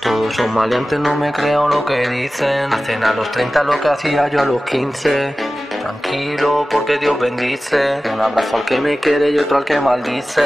Todos son maleantes, no me creo lo que dicen. Hacen a los 30 lo que hacía yo a los 15. Tranquilo, porque Dios bendice. Un abrazo al que me quiere y otro al que maldice.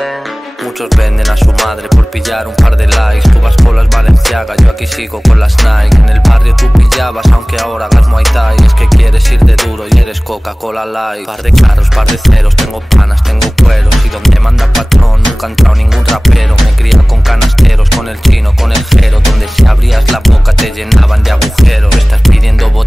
Muchos venden a su madre por pillar un par de likes. Tú vas con las Valenciagas, yo aquí sigo con las Nike. En el barrio tú pillabas, aunque ahora hagas Muay Thai. Es que quieres ir de duro y eres Coca-Cola Light. Par de claros, par de ceros, tengo panas, tengo cueros. Y donde manda patrón, nunca ha entrado ningún rapero. Me cría con canasteros, con el chino, con el jero. Donde si abrías la boca te llenaban de agujeros.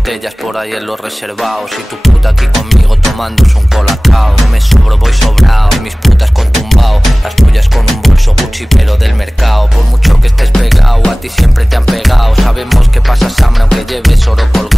Botellas por ahí en los reservados. Y tu puta aquí conmigo tomando un colacao. No me sobro, voy sobrado. Y mis putas con tumbao. Las tuyas con un bolso Gucci, pero del mercado. Por mucho que estés pegado, a ti siempre te han pegado. Sabemos que pasas hambre aunque lleves oro colgado.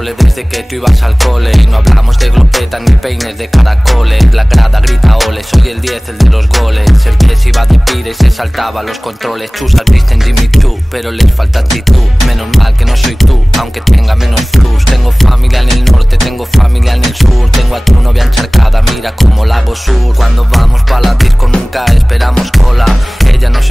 Pole desde que tú ibas al cole. Y no hablamos de glopetas ni peines de caracoles. La grada grita ole, soy el 10, el de los goles. El que se iba de pire se saltaba los controles. Chusas visten Jimmy Choo, pero les falta actitud. Menos mal que no soy tú, aunque tenga menos flus. Tengo familia en el norte, tengo familia en el sur. Tengo a tu novia encharcada, mira como lago sur. Cuando vamos pa' la disco nunca esperamos cola. Ella nos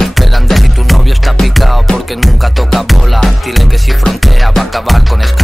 esperan de si tu novio está picado porque nunca toca bola. Dile que si frontea va a acabar con escayola.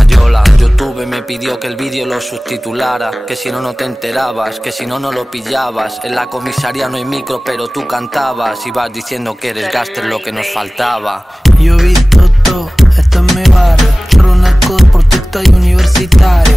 YouTube me pidió que el vídeo lo subtitulara. Que si no, no te enterabas. Que si no, no lo pillabas. En la comisaría no hay micro, pero tú cantabas. Y vas diciendo que eres gaster lo que nos faltaba. Yo he visto todo, esto es mi barrio. Chorro narco, deportista y universitario.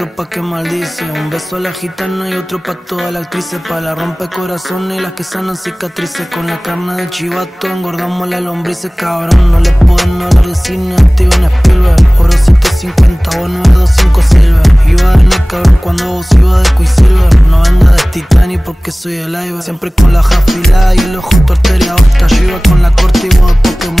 Un beso a la gitana y otro pa' todas las actrices. Pa' la rompe corazones y las que sanan cicatrices. Con la carne del chivato engordamos las lombrices, cabrón. No le pueden hablar de cine, Steven Spielberg. Oro 750 o 925 silver. Iba en el cabrón cuando vos ibas de Quicksilver. No venga de Titanic porque soy el Iber. Siempre con la jafilada y el ojo tu arteria aorta. Yo iba con la corte y vos Pokémon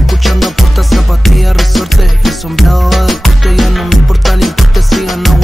escuchando puertas, zapatillas, resorte. Y sombreado de corte, ya no me importa el importe si gana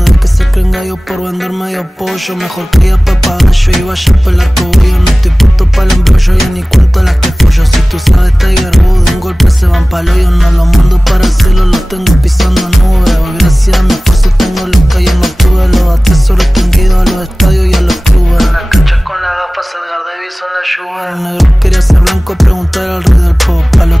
por vender medio pollo. Mejor ya papagayo y vaya a pelar cobillo. No estoy puesto para el embrollo, ya ni cuento las que follo. Si tú sabes Tiger Wood, de un golpe se van pa'l hoyo. No lo mando para el cielo, lo tengo pisando nubes. Hoy gracias a mi esfuerzo tengo los que ya no tuve. Los accesos restringidos a los estadios y a los clubes. Las canchas con las gafas, Edgar Davis son la lluvia. El negro quería ser blanco, preguntar al rey del pop. A los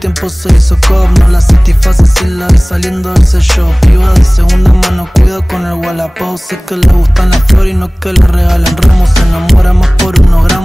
tiempo se hizo cop. No la satisface si la vi saliendo del shop. Iba de segunda mano, cuido con el Wallapop. Sé que le gustan las flores y no que le regalen ramos. Se enamora más por unos gramos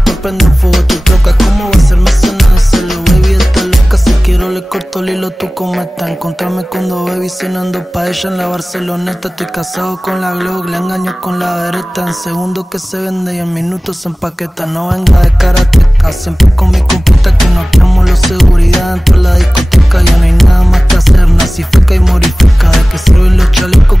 tú cómo estás. Encontrarme cuando baby cenando pa' ella en la Barceloneta. Estoy casado con la Glock, le engaño con la vereta. En segundos que se vende y en minutos se empaqueta. No venga de karateca, siempre con mi compita que no quedamos los seguridad dentro de la discoteca. Ya no hay nada más que hacer, nacifica y morifica. ¿De que sirven los chalecos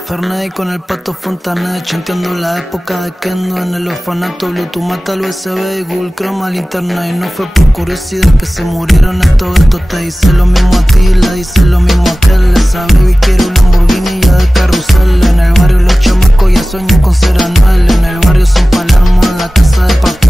Fernet con el pato Fontanet Chanteando la época de Kendo en el orfanato. Bluetooth mata el USB y Google Chrome al internet. Y no fue por curiosidad que se murieron estos estos Te hice lo mismo a ti, le hice lo mismo a aquel. Esa baby quiere un Lamborghini ya de carrusel. En el barrio los chamacos ya sueño con ser Anuel. En el barrio son Palermo, en la casa de papel.